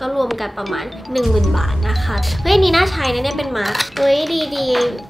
ก็รวมกันประมาณ 10,000 บาทนะคะ เฮ้ยนี่น่าใช้นะเนี่ยเป็นมาส์กเฮ้ยดีดี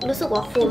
รู้สึกว่าคุ้ม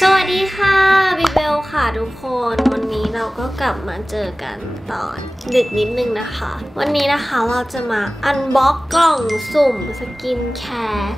สวัสดีค่ะ Bebell ค่ะทุกคนวันนี้เราก็กลับมาเจอกันตอนดึกนิดนึงนะคะ วันนี้นะคะเราจะมา unbox กล่องสุ่มสกินแคร์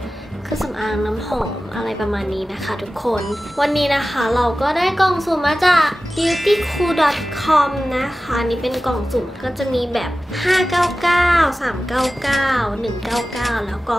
เครื่องสำอางน้ำหอมอะไรประมาณนี้นะคะทุกคน วันนี้นะคะเราก็ได้กล่องสุ่มมาจาก beautycool.com นะคะนี่เป็นกล่องสุ่มก็จะมีแบบ 599 399 199 แล้วก็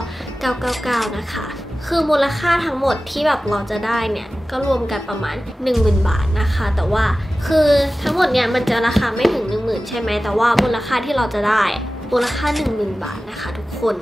999 นะคะ คือมูลค่าทั้งหมดที่แบบเราจะได้เนี่ยก็รวมกันประมาณ 10,000 บาทนะคะ แต่ว่าคือทั้งหมดเนี่ยมันจะราคาไม่ถึง 10,000 ใช่ไหมแต่ว่ามูลค่าที่เราจะได้มูลค่า 10,000 บาทนะคะ ทุกคน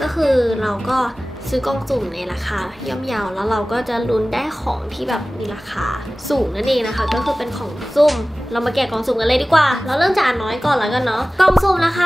ก็คือเราก็ ซื้อกล่องสุ่มในราคาย่อมเยาวแล้วเราก็จะลุ้นได้ของที่แบบมีราคาสูงนั่นเองนะคะ ก็คือเป็นของสุ่ม เรามาแกะกล่องสุ่มกันเลยดีกว่า เราเริ่มจากอันน้อยก่อนแล้วกันเนาะกล่องสุ่มราคา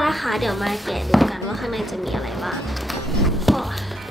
399 นะคะ เดี๋ยวมาแกะดูกันว่าข้างในจะมีอะไรบ้าง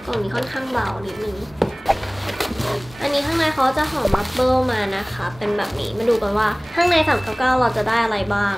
กล่องนี้ค่อนข้างเบานิดนึงอันนี้ข้างในเขาจะห่อมัฟเบิลมานะคะ เป็นแบบนี้มาดูกันว่าข้างใน 399 เราจะได้อะไรบ้าง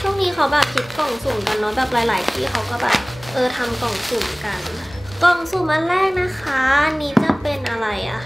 ช่วงนี้เขาแบบคิดกล่องสุ่มกันเนาะแบบหลาย ๆ ที่เขาก็แบบ เออทำกล่องสุ่มกัน กล่องสุ่มอันแรกนะคะนี้จะเป็นอะไรอะ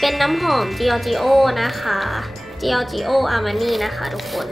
เป็นน้ำหอม Giorgio นะคะ Giorgio Armani นะคะทุกคน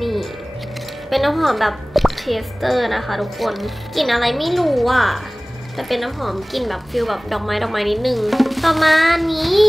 นี่ เป็นน้ำหอมแบบ tester นะคะทุกคนกลิ่นอะไรไม่รู้อะแต่เป็นน้ำหอมกลิ่นแบบ feel แบบดอกไม้ดอกไม้นิดนึง ต่อมานี้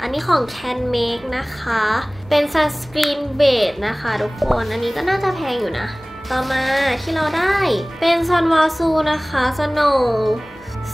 อันนี้ของ Canmake นะคะ เป็น Sunscreen Base นะคะทุกคน อันนี้ก็น่าจะแพงอยู่นะ ต่อมาที่เราได้เป็น Sunwasu นะคะ Snow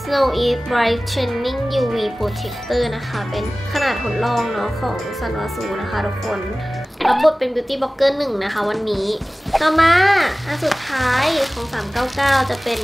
Snow Eat Brightening UV Protector นะคะ เป็นขนาดทดลองเนาะของ Sunwasu นะคะทุกคน รับบทเป็น Beauty Blogger หนึ่งนะคะวันนี้ ต่อมาอันสุดท้ายของ 399 จะเป็น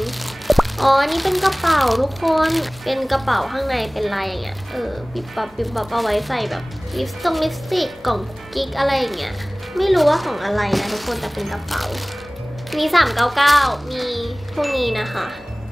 อ๋อ นี่เป็นกระเป๋าทุกคน เป็นกระเป๋าข้างในเป็นลายอย่างเงี้ย เออปิบปับปิบปับเอาไว้ใส่แบบลิปสตงลิปสติกกล่องกิ๊กอะไรอย่างเงี้ย ไม่รู้ว่าของอะไรนะทุกคนแต่เป็นกระเป๋า มี 399 มีพวกนี้นะคะ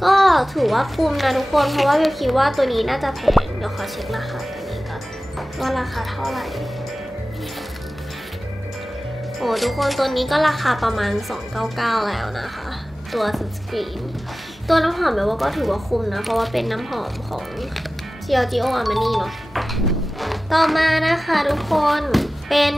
ก็ถือว่าคุ้มนะทุกคน เพราะว่าเบลคิดว่าตัวนี้น่าจะแพง เดี๋ยวขอเช็คราคาตัวนี้ก่อนว่าราคาเท่าไหร่ โอ้ทุกคนตัวนี้ก็ราคาประมาณ 299 แล้วนะคะ ตัวสกรีน ตัวน้ำหอมแบบว่าก็ถือว่าคุ้มนะ เพราะว่าเป็นน้ำหอมของ Giorgio Armani เนาะต่อมานะคะทุกคนเป็น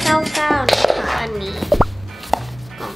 599 นะคะ อันนี้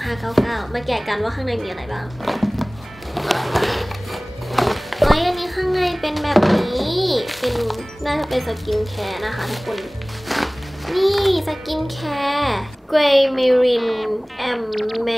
599 มาแกะกันว่าข้างในมีอะไรบ้างเฮ้อันนี้ข้างในเป็นแบบนี้ เป็นน่าจะเป็นสกินแคร์นะคะทุกคน นี่สกินแคร์ Grey Mirin Am m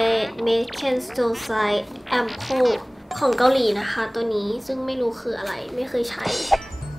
a k e n s t o s i d Ampoule ของเกาหลีนะคะ ตัวนี้ซึ่งไม่รู้คืออะไรไม่เคยใช้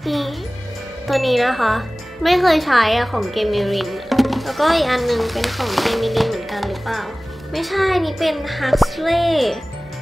นี่ตัวนี้นะคะ ไม่เคยใช้อะของเกมิริน แล้วก็อีกอันหนึงเป็นของเกมิรินเหมือนกันหรือเปล่า ไม่ใช่นี่เป็น Huxley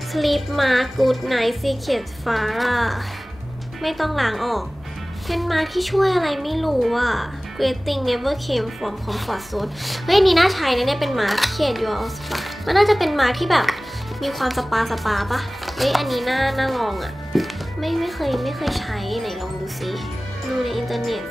Sleep Mask Good Night Secret Fara ไม่ต้องล้างออก เป็นมาที่ช่วยอะไรไม่รู้อะ Great thing never came from comfort zone เฮ้ยนี่น่าใช้นะเนี่ยเป็นมาเขียน your spa มันน่าจะเป็นมาที่แบบมีความสปาสปาปะเฮ้ยอันนี้น่าน่าลองอะ ไม่ไม่เคยไม่เคยใช้ไหนลองดูซิดูในอินเทอร์เน็ต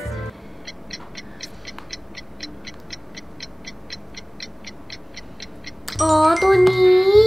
อ๋อตัวนี้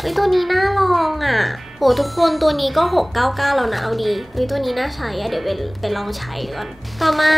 เฮ้ยตัวนี้น่าลองอะ โหทุกคนตัวนี้ก็ 699 แล้วนะเอาดีเฮ้ยตัวนี้น่าใช้อะเดี๋ยวไปไปลองใช้ก่อน ต่อมา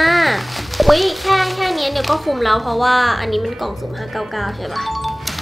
อุ้ยแค่แค่นี้เดี๋ยวก็คุ้มแล้วเพราะว่าอันนี้มันกล่องสุ่ม599 ใช่ปะ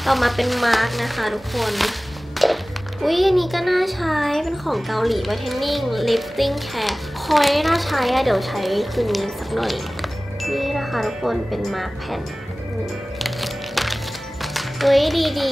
ต่อมาเป็นมาส์กนะคะทุกคนอุ้ยอันนี้ก็น่าใช้เป็นของเกาหลี whitening lifting care คอยน่าใช้อะเดี๋ยวใช้คืนนี้สักหน่อย นี่นะคะทุกคนเป็นมาส์กแผ่นหนึ่ง เฮ้ยดีดี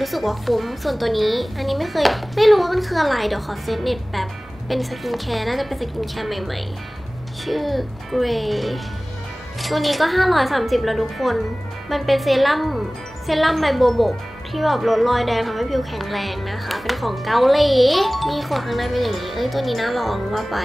รู้สึกว่าคุ้ม ส่วนตัวนี้ อันนี้ไม่เคยไม่รู้ว่ามันคืออะไร เดี๋ยวขอเซตเน็ตแบบเป็นสกินแคร์น่าจะเป็นสกินแคร์ใหม่ๆ ชื่อ Grey ตัวนี้ก็ 530 แล้วทุกคน มันเป็นเซรั่มเซรั่มไบโบบกที่แบบลดรอยแดงทำให้ผิวแข็งแรงนะคะ เป็นของเกาหลีมีขวดข้างในเป็นอย่างนี้ เอ้ยตัวนี้น่าลองว่าไป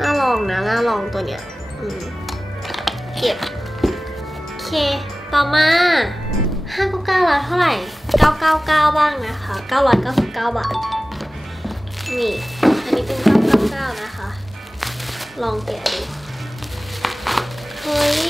น่าลองนะน่าลองตัวเนี้ยเก็บโอเค ต่อมา 599แล้วเท่าไหร่ 999 บ้างนะคะ 999 บาท นี่ อันนี้เป็น 999 นะคะ ลองแกะดู เฮ้ย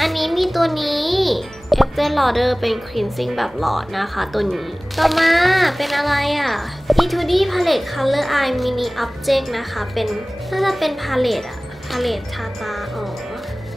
อันนี้มีตัวนี้ e s t e e Lauder เป็น cleansing แบบหลอดนะคะ ตัวนี้ ต่อมาเป็นอะไรอะ E2D Palette Color Eye Mini Object นะคะ เป็นน่าจะเป็น palette อะ palette ทาตา อ๋อ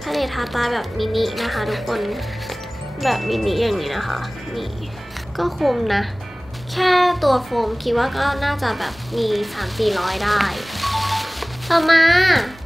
palette ทาตาแบบมินินะคะทุกคน แบบมินิอย่างนี้นะคะ นี่ ก็คุ้มนะ แค่ตัวโฟมคิดว่าก็น่าจะแบบมี 3-400 ได้ ต่อมา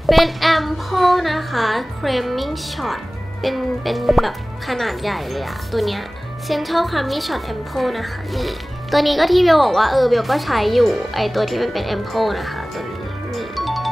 เป็นแอมโพนะคะ Cramming Shot เป็นเป็นแบบขนาดใหญ่เลยอะตัวเนี้ย Central Cramming Shot Ampoule นะคะนี่ ตัวนี้ก็ที่เบลบอกว่าเออเบลก็ใช้อยู่ไอตัวที่มันเป็น Ampoule นะคะ ตัวนี้นี่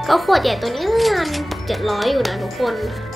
ก็ขวดใหญ่ตัวนี้ประมาณ700 อยู่นะทุกคน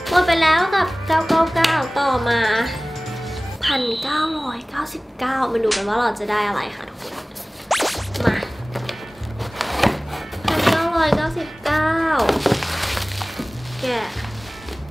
หมดไปแล้วกับ 999 ต่อมา 1,999 มาดูกันว่าเราจะได้อะไรค่ะทุกคน มา 1,999 แกะ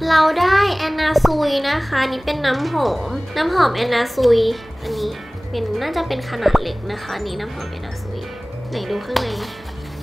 เราได้แอนนาซุยนะคะนี่เป็นน้ำหอม น้ำหอมแอนนาซุย อันนี้เป็นน่าจะเป็นขนาดเล็กนะคะนนี้น้ำหอมแอนนาซุย ไหนดูข้างใน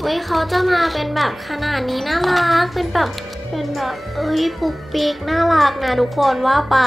เว้ยเขาจะมาเป็นแบบขนาดนี้น่ารัก เป็นแบบ เป็นแบบเอ้ยปุกปิกน่ารักนะทุกคนว่าไป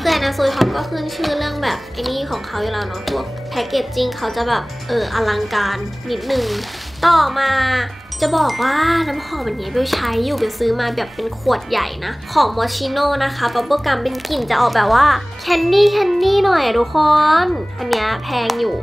คือแอนนาซุยเขาก็ขึ้นชื่อเรื่องแบบไอ้นี่ของเขาอยู่แล้วเนาะพวกแพคเกจจิ้งเขาจะแบบเอออลังการนิดนึง ต่อมาจะบอกว่าน้ำหอมอันนี้เบลใช้อยู่เบลซื้อมาแบบเป็นขวดใหญ่นะ ของมอชิโน่นะคะบับเบิลกัมเป็นกลิ่นจะออกแบบว่าแคนดี้แคนดี้หน่อยทุกคน อันเนี้ยแพงอยู่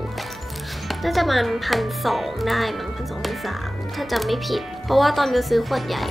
น่าจะประมันพันสองได้มั้งพันสองพันสามถ้าจำไม่ผิด เพราะว่าตอนเบลซื้อขวดใหญ่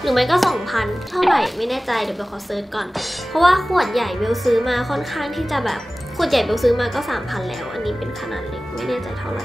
หรือไม่ก็สองพันเท่าไหร่ไม่แน่ใจเดี๋ยวเบลขอเซิร์ชก่อน เพราะว่าขวดใหญ่เบลซื้อมาค่อนข้างที่จะแบบขวดใหญ่เบลซื้อมาก็สามพันแล้ว อันนี้เป็นขนาดเล็กไม่แน่ใจเท่าไหร่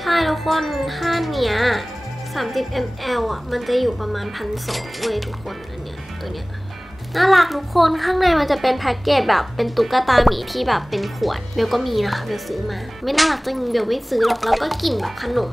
ใช่ทุกคนถ้าเนี้ย30 ml อะ มันจะอยู่ประมาณพันสองเว้ยทุกคนอันเนี้ยตัวเนี้ย น่ารักทุกคนข้างในมันจะเป็นแพ็กเกจแบบเป็นตุ๊กตาหมีที่แบบเป็นขวดเบลก็มีนะคะเบลซื้อมา ไม่น่ารักจริงเบลไม่ซื้อหรอกแล้วก็กลิ่นแบบขนม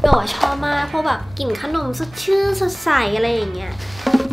เบลชอบมากเพราะแบบกลิ่นขนมสดชื่นสดใสอะไรอย่างเงี้ย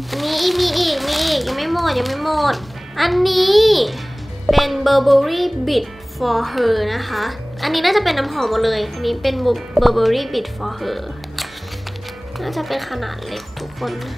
อันนี้อีกมีอีกมีอีกยังไม่หมดยังไม่หมด อันนี้เป็น Burberry Bit for her นะคะ อันนี้น่าจะเป็นน้ำหอมหมดเลย อันนี้เป็น Burberry Bit for her น่าจะเป็นขนาดเล็กทุกคนนี่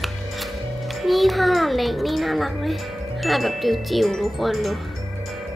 นี่ถ้าเล็กนี่น่ารักเลยถ้าแบบจิ๋วๆทุกคนดู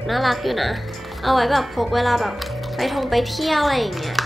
น่ารักอยู่นะ เอาไว้แบบพกเวลาแบบไปทงไปเที่ยวอะไรอย่างเงี้ย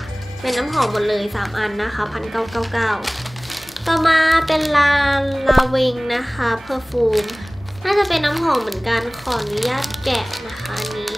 เป็นน้ำหอมหมดเลย 3 อันนะคะพันเก้าเก้าเก้าต่อมาเป็นลาลาวิงนะคะเพอร์ฟูมน่าจะเป็นน้ำหอมเหมือนกันขออนุญาตแกะนะคะนนี้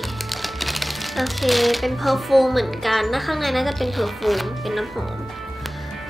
โอเคเป็นเพอร์ฟูมเหมือนกันนะข้างในน่าจะเป็นเพอร์ฟูมเป็นน้ำหอม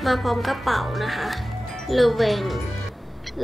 มาพร้อมกระเป๋านะคะเลเวง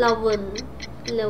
ลาเวนเล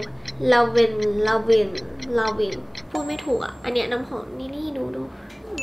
ลาเวนลาเวนลาเวนพูดไม่ถูกอะ อันเนี้ยน้ำหอมนี่นี่ดูดู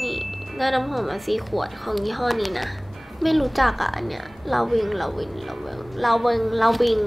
นี่ได้น้ำหอมมาสี่ขวดของยี่ห้อนี้นะไม่รู้จักอะอันเนี้ยลาวิงลาวินลาเวงลาเวงลาวิง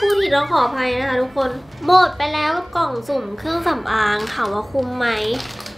พูดผิดต้องขออภัยนะคะทุกคนหมดไปแล้วกับกล่องสุ่มเครื่องสำอางถามว่าคุ้มไหม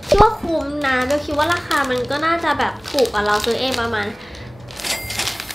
คิดว่าคุ้มนะโดยคิดว่าราคามันก็น่าจะแบบถูกกว่าเราซื้อเองประมาณ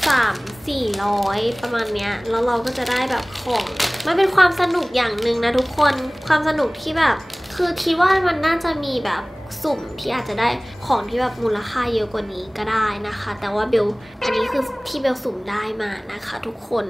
สาม สี่ร้อยประมาณเนี้ยแล้วเราก็จะได้แบบของมันเป็นความสนุกอย่างหนึ่งนะทุกคนความสนุกที่แบบ คือคิดว่ามันน่าจะมีแบบสุ่มที่อาจจะได้ของที่แบบมูลค่าเยอะกว่านี้ก็ได้นะคะ แต่ว่าเบลอันนี้คือที่เบลสุ่มได้มานะคะ ทุกคน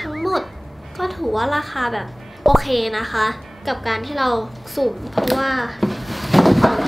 ทั้งหมดก็ถือว่าราคาแบบโอเคนะคะ กับการที่เราสุ่มเพราะว่า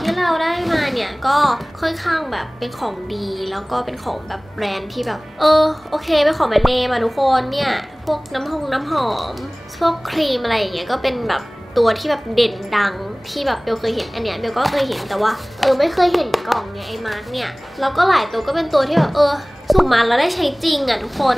ที่เราได้มาเนี่ยก็ค่อนข้างแบบเป็นของดี แล้วก็เป็นของแบบแบรนด์ที่แบบ เออโอเคเป็นของแบรนด์เนมอะทุกคนเนี่ยพวกน้ำหงน้ำหอม พวกครีมอะไรอย่างเงี้ยก็เป็นแบบตัวที่แบบเด่นดังที่แบบเบลเคยเห็นอันเนี้ยเบลก็เคยเห็นแต่ว่า เออไม่เคยเห็นกล่องเนี่ยไอ้มาส์กเนี่ยแล้วก็หลายตัวก็เป็นตัวที่แบบเออสุ่มมาแล้วได้ใช้จริงอะทุกคน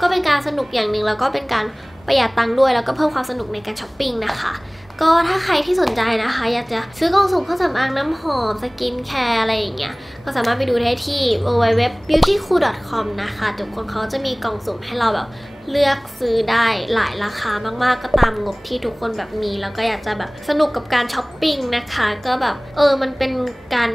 ก็เป็นการสนุกอย่างหนึ่งแล้วก็เป็นการประหยัดตังค์ด้วยแล้วก็เพิ่มความสนุกในการช้อปปิ้งนะคะ ก็ถ้าใครที่สนใจนะคะ อยากจะซื้อกล่องสุ่มเครื่องสำอางน้ำหอม สกินแคร์อะไรอย่างเงี้ย ก็สามารถไปดูได้ที่ www.beautycool.com นะคะทุกคนเขาจะมีกล่องสุ่มให้เราแบบเลือกซื้อได้หลายราคามากๆ ก็ตามงบที่ทุกคนแบบมี แล้วก็อยากจะแบบสนุกกับการช้อปปิ้งนะคะ ก็แบบเออมันเป็นการ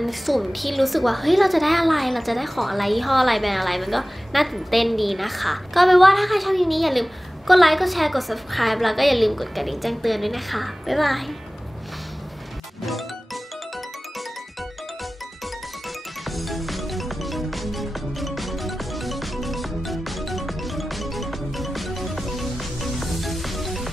สุ่มที่รู้สึกว่าเฮ้ยเราจะได้อะไรเราจะได้ของอะไรยี่ห้ออะไรแบรนด์อะไรมันก็น่าตื่นเต้นดีนะคะ ก็เป็นว่าถ้าใครชอบคลิปนี้อย่าลืม กดไลค์กดแชร์กด subscribe แล้วก็อย่าลืมกดกระดิ่งแจ้งเตือนด้วยนะคะ บ๊ายบาย